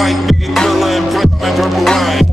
might be Miller and Brown and Purple Rain.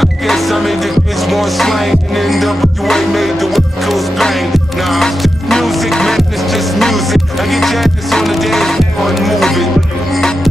I guess I made the kids more slang and NWA made the West Coast bang. Nah, it's just music, man, it's just music. I get your on the dance floor and move it.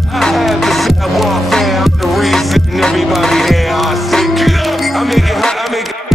I have the sidewalk fan, I'm the reason everybody here. I say, get up. I make it hot, I make it hot.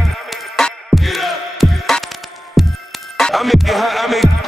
I make it hot, I make it.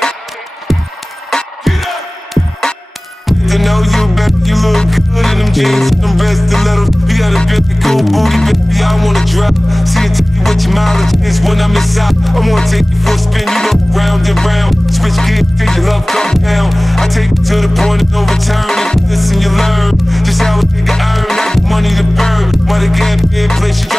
know you. You look good in them jeans, in them vest, the little. You got a big, cool booty, baby. I wanna drop. See and tell you what your mileage is when I'm inside. I wanna take you for a spin, you know, right?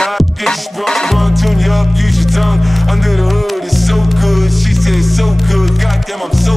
my bitch Run, run, turn you up, use your tongue Under the hood, it's so good She said so good, goddamn I'm so